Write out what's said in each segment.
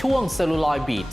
ช่วง Celluloid Beat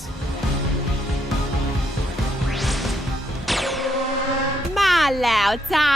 มาแล้วจ้า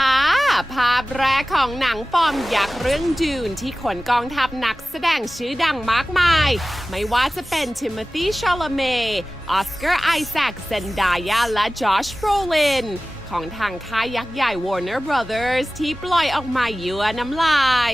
ภาพแรกของหนังปอร์มยักษ์เรื่องจูนที่ขนกองทัพนักแสดงชื่อดังมากมาย ไม่ว่าจะเป็นทิม o ธีชาลเมย์ออสการ์ไอแซคเซนดายาและจอชโรลินของทางค่ายยักษ์ใหญ่ Warner Brothers ที่ปล่อยออกมาเยือน้ำลาย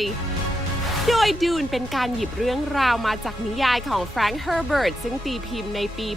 โดยดูนเป็นการหยิบเรื่องราวมาจากนิยายของแฟรงค์เฮอร์เบิร์ตซึ่งตีพิมพ์ในปี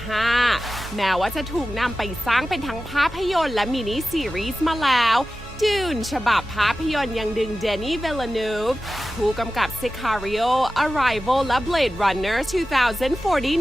1965 แม้ว่าจะถูกนำไปสร้างเป็นทั้งภาพยนตร์และมินิซีรีส์มาแล้วดูนฉบับภาพยนตร์ยังดึงเดนนี่เวลนูฟผู้กำกับ Sicario Arrival และ Blade Runner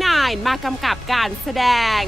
2049 มากำกับการแสดง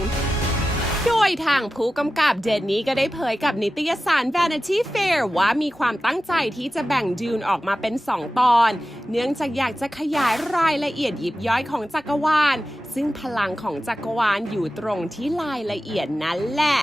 โดยทางผู้กำกับเดนนี้ก็ได้เผยกับนิตยสาร Vanity Fair ว่ามีความตั้งใจที่จะแบ่งดูนออกมาเป็น 2 ตอน เนื่องจากอยากจะขยายรายละเอียดยิบย่อยของจักรวาล ซึ่งพลังของจักรวาลอยู่ตรงที่รายละเอียดนั่นแหละ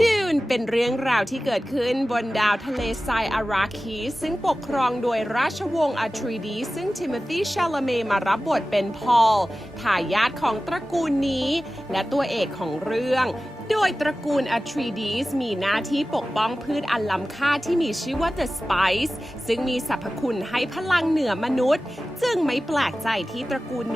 ดูนเป็นเรื่องราวที่เกิดขึ้นบนดาวทะเลทรายอาราคีสซึ่งปกครองโดยราชวงศ์อัทรีดี ซึ่งทิม o ธีชาลเมมารับบทเป็นพอลทายาทของตระกูลนี้ และตัวเอกของเรื่องโดยตระกูลอัทรีดีสมีหน้าที่ปกป้องพืชอันล้ำค่าที่มีชื่อว่า The Spice ซึ่งมีสรรพคุณให้พลังเหนือมนุษย์ จึงไม่แปลกใจที่ตระกูล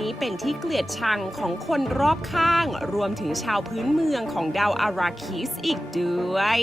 นี้เป็นที่เกลียดชังขของคนรอบข้าง รวมถึงชาวพื้นเมืองของดาวอาราคิสอีกด้วย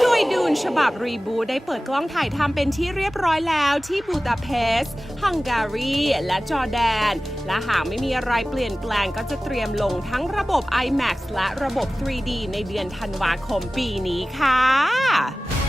โดยดูนฉบับรีบูได้เปิดกล้องถ่ายทำเป็นที่เรียบร้อยแล้วที่บูตาเปสต์ฮังการี และจอร์แดน และหากไม่มีอะไรเปลี่ยนแปลงก็จะเตรียมลงทั้งระบบ IMAX และระบบ 3D ในเดือนธันวาคมปีนี้ค่ะ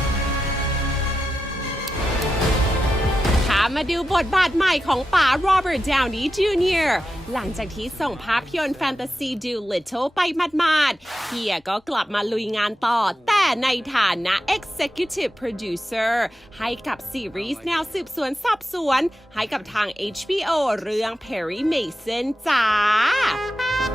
มาดูบทบาทใหม่ของป๋าโรเบิร์ตดาวนีย์จูเนียร์หลังจากที่ส่งภาพยนตร์แฟนตาซีดูลิตเทิลไปมาดๆเฮียก็กลับมาลุยงานต่อ แต่ในฐานะ Executive Producer ให้กับซีรีส์แนวสืบสวนสอบสวน ให้กับทาง HBO เรื่อง Perry Mason จ้า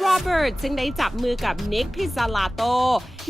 โรเบิร์ตจึงได้จับมือกับนิกพิซาลาโต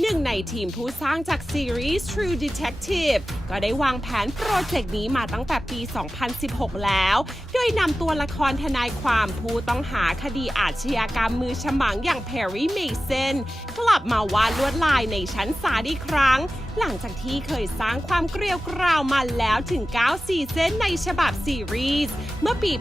หนึ่งในทีมผู้สร้างจากซีรีส์ True Detective ก็ได้วางแผนโปรเจกต์นี้มาตั้งแต่ปี 2016 แล้ว โดยนำตัวละครทนายความผู้ต้องหาคดีอาชญากรรมมือฉมังอย่าง Perry Mason กลับมาวาดลวดลายในชั้นศาลอีกครั้ง หลังจากที่เคยสร้างความเกลียวกราวมาแล้วถึง 9 ซีซันในฉบับซีรีส์เมื่อปี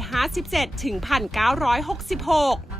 1957 ถึง 1966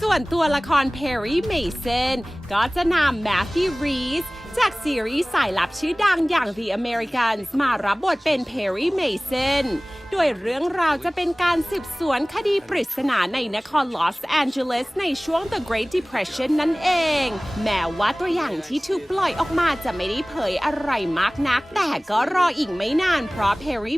ส่วนตัวละคร Perry Mason ก็จะนำ Matthew Reese จากซีรีส์สายลับชื่อดังอย่าง The Americans มารับบทเป็น Perry Mason โดยเรื่องราวจะเป็นการสืบสวนคดีปริศนาในนครลอสแอนเจลิสในช่วง The Great Depression นั่นเอง แม้ว่าตัวอย่างที่ถูกปล่อยออกมาจะไม่ได้เผยอะไรมากนัก แต่ก็รออีกไม่นาน เพราะ Perry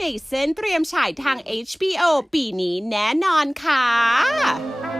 Mason เตรียมฉายทาง HBO ปีนี้แน่นอนค่ะ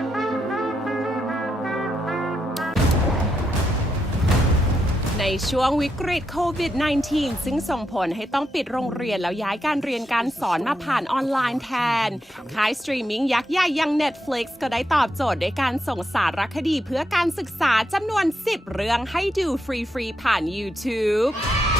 ในช่วงวิกฤตโควิด -19 ซึ่งส่งผลให้ต้องปิดโรงเรียนแล้วย้ายการเรียนการสอนมาผ่านออนไลน์แทนค่ายสตรีมมิ่งยักษ์ใหญ่อย่าง Netflix ก็ได้ตอบโจทย์ด้วยการส่งสารคดีเพื่อการศึกษาจำนวน 10 เรื่องให้ดูฟรีๆผ่าน YouTube ทาง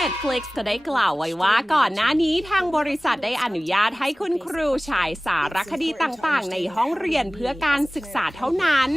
Netflix ก็ได้กล่าวไว้ว่าก่อนหน้านี้ทางบริษัทได้อนุญาตให้คุณครูฉายสารคดีต่างๆ ในห้องเรียนเพื่อการศึกษาเท่านั้น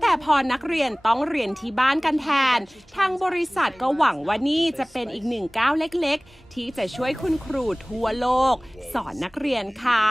แต่พอนักเรียนต้องเรียนที่บ้านกันแทน ทางบริษัทก็หวังว่านี่จะเป็นอีกหนึ่งก้าวเล็กๆ ที่จะช่วยคุณครูทั่วโลก สอนนักเรียนค่ะ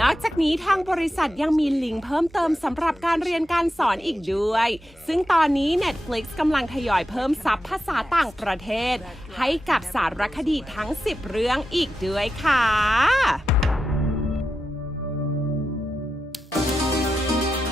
นอกจากนี้ทางบริษัทยังมีลิงก์เพิ่มเติมสำหรับการเรียนการสอนอีกด้วย ซึ่งตอนนี้ Netflix กำลังทยอยเพิ่มซับภาษาต่างประเทศ ให้กับสารคดีทั้ง 10 เรื่องอีกด้วยค่ะ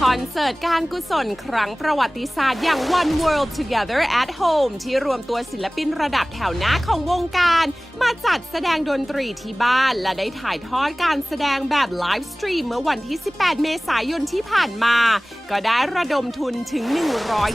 คอนเสิร์ตการกุศลครั้งประวัติศาสตร์อย่าง One World Together at Home ที่รวมตัวศิลปินระดับแถวหน้าของวงการ มาจัดแสดงดนตรีที่บ้าน และได้ถ่ายทอดการแสดงแบบไลฟ์สตรีมเมื่อวันที่ 18 เมษายนที่ผ่านมา ก็ได้ระดมทุนถึง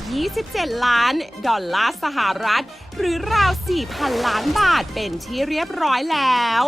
127 ล้าน ดอลลาร์สหรัฐ หรือราว 4,000 ล้านบาทเป็นที่เรียบร้อยแล้ว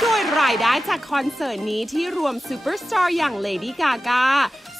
โดยรายได้จากคอนเสิร์ตนี้ที่รวมซูเปอร์สตาร์อย่างเลดี้กากา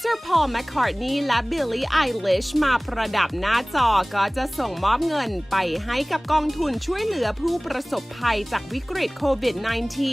Lady Gaga Sir Paul McCartney และ Billie Eilish มาประดับหน้าจอก็จะส่งมอบเงินไปให้กับกองทุนช่วยเหลือผู้ประสบภัยจากวิกฤตโควิด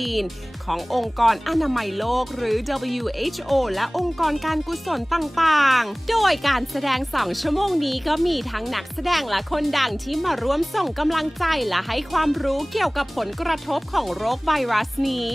-19 ขององค์กรอนามัยโลกหรือ WHO และองค์กรการกุศลต่างๆ โดยการแสดง 2 ชั่วโมงนี้ก็มีทั้งนักแสดงและคนดังที่มาร่วมส่งกำลังใจและให้ความรู้เกี่ยวกับผลกระทบของโรคไวรัสนี้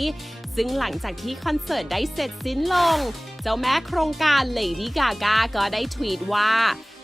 ซึ่งหลังจากที่คอนเสิร์ตได้เสร็จสิ้นลง เจ้าแม่โครงการ Lady Gaga ก็ได้ทวีตว่า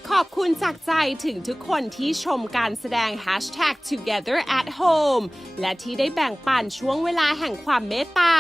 ขอบคุณจากใจถึงทุกคนที่ชมการแสดง Hashtag Together at Home และที่ได้แบ่งปันช่วงเวลาแห่งความเมตตา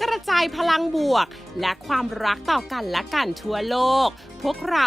กระจายพลังบวก และความรักต่อกันและกันทั่วโลก พวกเรา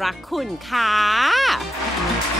รักคุณค่ะ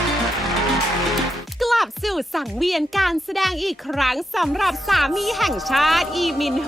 สู่สังเวียนการแสดงอีกครั้งสำหรับสามีแห่งชาติอีมินโฮ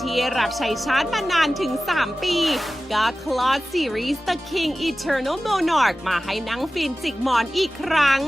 ที่รับใช้ชาติมานานถึง 3 ปี ก็คลอดซีรีส์ The King Eternal Monarch มาให้นั่งฟินจิกหมอนอีกครั้ง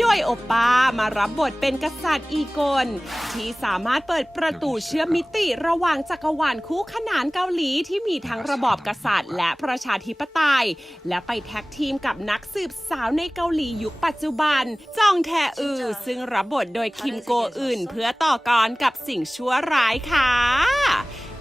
โดยโอป้ามารับบทเป็นกษัตริย์อีกนที่สามารถเปิดประตูเชื่อมมิติระหว่างจักรวาลคู่ขนานเกาหลีที่มีทั้งระบอบกษัตริย์ และประชาธิปไตย และไปแท็กทีมกับนักสืบสาวในเกาหลียุคปัจจุบัน จองแทอือ ซึ่งรับบทโดยคิมโกอื่น เพื่อต่อกรกับสิ่งชั่วร้ายค่ะ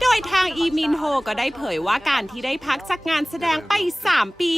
โดยทางอีมินโฮก็ได้เผยว่าการที่ได้พักจากงานแสดงไป 3 ปี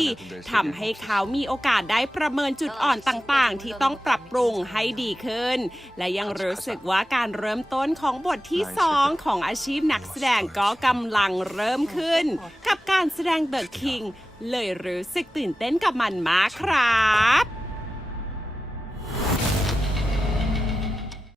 ทำให้เขามีโอกาสได้ประเมินจุดอ่อนต่างๆ ที่ต้องปรับปรุงให้ดีขึ้น และยังรู้สึกว่าการเริ่มต้นของบทที่ 2 ของอาชีพนักแสดงก็กำลังเริ่มขึ้น กับการแสดง The King เลยรู้สึกตื่นเต้นกับมันมากครับ